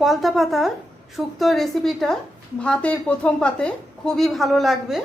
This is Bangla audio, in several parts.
পলতা পাতার শুক্তো রেসিপিটা ভাতের প্রথম পাতে খুবই ভালো লাগবে।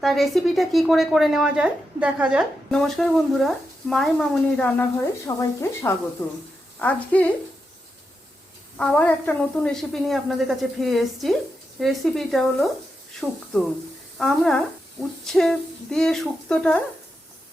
তার রেসিপিটা কি করে করে নেওয়া যায় দেখা যাক। নমস্কার বন্ধুরা মায়ের মামুনির রান্নাঘরে সবাইকে স্বাগত। আজকে আবার একটা নতুন রেসিপি নিয়ে আপনাদের কাছে ফিরে এসেছি। রেসিপিটা হলো শুক্তো। আমরা উচ্ছে দিয়ে শুক্তোটা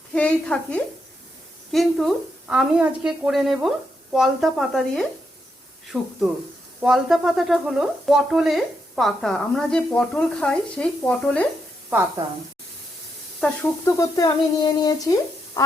খেয়েই থাকি, কিন্তু আমি আজকে করে নেব পলতা পাতা দিয়ে শুক্তো পলতা পাতাটা হলো পটলের পাতা। আমরা যে পটল খাই, সেই পটলের পাতা। তা শুক্তো করতে আমি নিয়ে নিয়েছি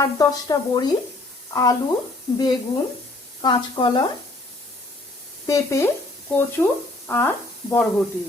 আট দশটা বড়ি, আলু, বেগুন, কাঁচকলা, পেঁপে, কচু আর বরবটি।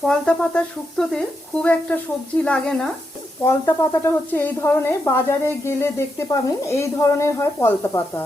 পলতা পাতা শুক্তোতে খুব একটা সবজি লাগে না। পলতা পাতাটা হচ্ছে এই ধরনের, বাজারে গেলে দেখতে পাবেন, এই ধরনের হয় পলতা পাতা।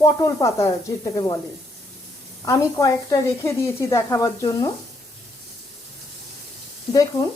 পটল পাতা যেটাকে বলে। আমি কয়েকটা রেখে দিয়েছি দেখাবার জন্য। দেখুন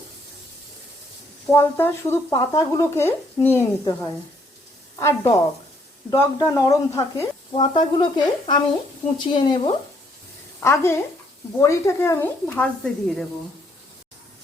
পলতার শুধু পাতাগুলোকে নিয়ে নিতে হয় আর ডগ। ডগটা নরম থাকে। পাতাগুলোকে আমি কুচিয়ে নেব। আগে বড়িটাকে আমি ভাজতে দিয়ে দেব।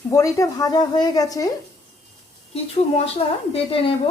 বড়িটা ভাজা হয়ে গেছে। কিছু মশলা বেটে নেব।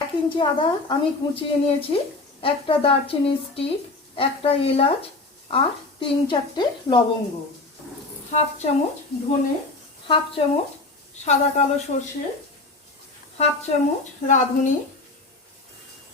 এক ইঞ্চি আদা আমি কুচিয়ে নিয়েছি। একটা দারচিনি স্টিক, একটা এলাচ আর তিন চারটে লবঙ্গ। হাফ চামচ ধনে, হাফ চামচ সাদা কালো সর্ষে, হাফ চামচ রাঁধুনি,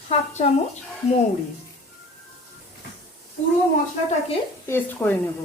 হাফ চামচ মৌরি। পুরো মশলাটাকে পেস্ট করে নেব।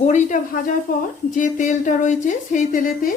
বড়িটা ভাজার পর যে তেলটা রয়েছে সেই তেলেতে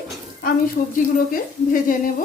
আমি সবজিগুলোকে ভেজে নেব।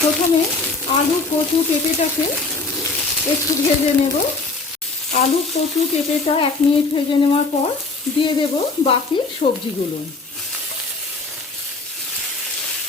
প্রথমে আলু কচু পেঁপেটাকে একটু ভেজে নেব। আলু কচু পেঁপেটা এক মিনিট ভেজে নেওয়ার পর দিয়ে দেব বাকি সবজিগুলো।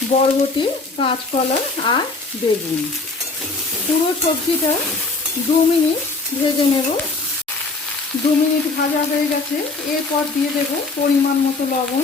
বরবটি, কাঁচকলা আর বেগুন। পুরো সবজিটা দু মিনিট ভেজে নেব। দু মিনিট ভাজা হয়ে গেছে। এরপর দিয়ে দেব পরিমাণ মতো লবণ।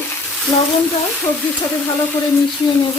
লবণটা সবজির সাথে ভালো করে মিশিয়ে নেব।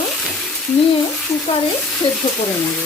নিয়ে কুকারে সেদ্ধ করে নেব।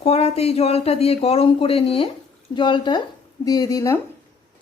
কড়াতেই জলটা দিয়ে গরম করে নিয়ে জলটা দিয়ে দিলাম।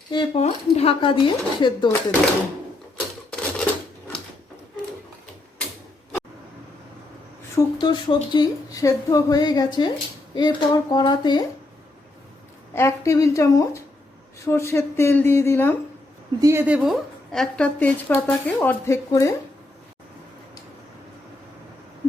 এরপর ঢাকা দিয়ে সেদ্ধ হতে দেব। শুক্তো সবজি সেদ্ধ হয়ে গেছে। এরপর কড়াতে এক টেবিল চামচ সর্ষের তেল দিয়ে দিলাম। দিয়ে দেব একটা তেজপাতাকে অর্ধেক করে।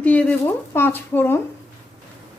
দিয়ে দেব পাঁচ ফোড়ন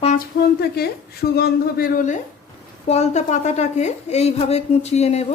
পাঁচ ফোড়ন থেকে সুগন্ধ বেরোলে পলতা পাতাটাকে এইভাবে কুচিয়ে নেব।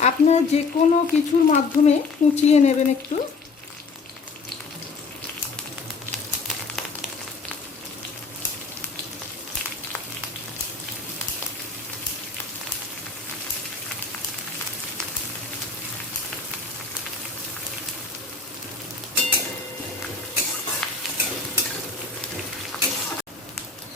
আপনারা যে কোনো কিছুর মাধ্যমে কুচিয়ে নেবেন একটু।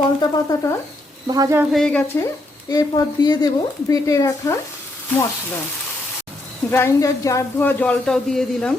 পলতা পাতাটা ভাজা হয়ে গেছে। এরপর দিয়ে দেব বেটে রাখা মশলা। গ্রাইন্ডার জার ধোয়া জলটাও দিয়ে দিলাম।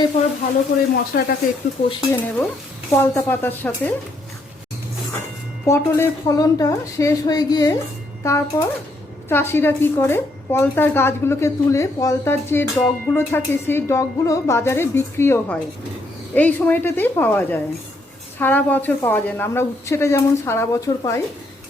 এরপর ভালো করে মশলাটাকে একটু কষিয়ে নেব পলতা পাতার সাথে। পটলের ফলনটা শেষ হয়ে গিয়ে তারপর চাষিরা কি করে? পলতার গাছগুলোকে তুলে পলতার যে ডগগুলো থাকে, সেই ডগগুলো বাজারে বিক্রিও হয়। এই সময়টাতেই পাওয়া যায়। সারা বছর পাওয়া যায় না। আমরা উচ্ছেটা যেমন সারা বছর পাই,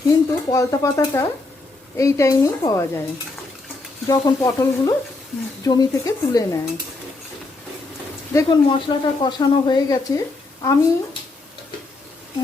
কিন্তু পলতা পাতাটা এই টাইমেই পাওয়া যায়। যখন পটলগুলো জমি থেকে তুলে নেয়। দেখুন, মশলাটা কষানো হয়ে গেছে। আমি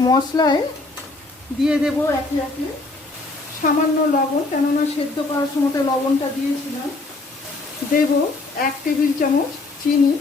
মশলায় দিয়ে দেব একে একে সামান্য লবণ, কেননা সেদ্ধ করার সময় লবণটা দিয়েছিলাম। দেব এক টেবিল চামচ চিনি।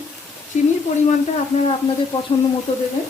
চিনির পরিমাণটা আপনারা আপনাদের পছন্দ মতো দেবেন।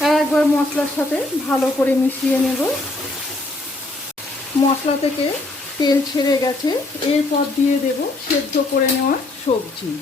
একবার মশলার সাথে ভালো করে মিশিয়ে নেব। মশলা থেকে তেল ছেড়ে গেছে। এরপর দিয়ে দেব সেদ্ধ করে নেওয়া সবজি।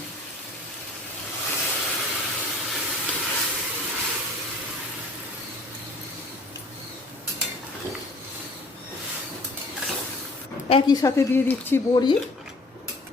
একই সাথে দিয়ে দিচ্ছি বড়ি।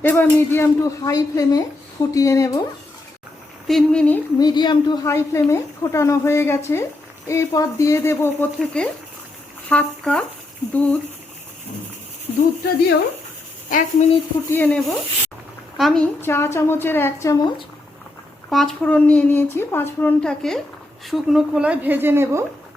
এবার মিডিয়াম টু হাই ফ্লেমে ফুটিয়ে নেব। তিন মিনিট মিডিয়াম টু হাই ফ্লেমে ফোটানো হয়ে গেছে। এরপর দিয়ে দেব ওপর থেকে হাফ কাপ দুধ। দুধটা দিয়েও এক মিনিট ফুটিয়ে নেব। আমি চা চামচের এক চামচ পাঁচ ফোড়ন নিয়ে নিয়েছি। পাঁচ ফোড়নটাকে শুকনো খোলায় ভেজে নেব।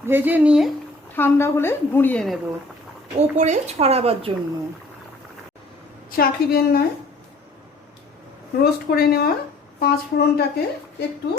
ভেজে নিয়ে ঠান্ডা হলে গুঁড়িয়ে নেব। ওপরে ছড়াবার জন্য। চাকি বেলনায় রোস্ট করে নেওয়া পাঁচ ফোড়নটাকে একটু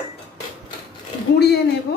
গুঁড়িয়ে নেব।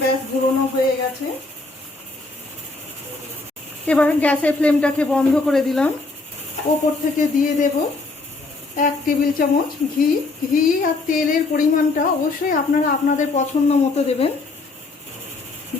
ব্যাস, গুঁড়োনো হয়ে গেছে। এবার গ্যাসের ফ্লেমটাকে বন্ধ করে দিলাম। ওপর থেকে দিয়ে দেব এক টেবিল চামচ ঘি। ঘি আর তেলের পরিমাণটা অবশ্যই আপনারা আপনাদের পছন্দ মতো দেবেন।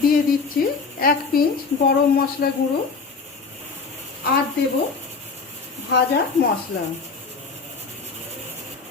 দিয়ে দিচ্ছি এক পিঞ্চ গরম মশলা গুঁড়ো। আর দেব ভাজা মশলা।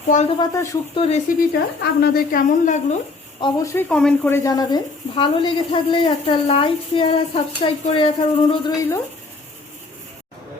পদ্ম পাতার শুক্তো রেসিপিটা আপনাদের কেমন লাগল অবশ্যই কমেন্ট করে জানাবেন। ভালো লেগে থাকলে একটা লাইক শেয়ার আর সাবস্ক্রাইব করে রাখার অনুরোধ রইল।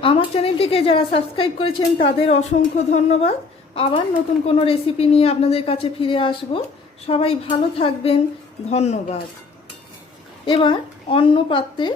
আমার চ্যানেলটিকে যারা সাবস্ক্রাইব করেছেন, তাদের অসংখ্য ধন্যবাদ। আবার নতুন কোনো রেসিপি নিয়ে আপনাদের কাছে ফিরে আসব। সবাই ভালো থাকবেন, ধন্যবাদ। এবার অন্য পাত্রে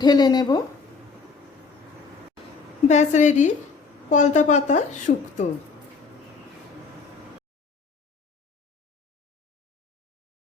ঢেলে নেব। ব্যাস রেডি কলতা পাতা শুক্তো।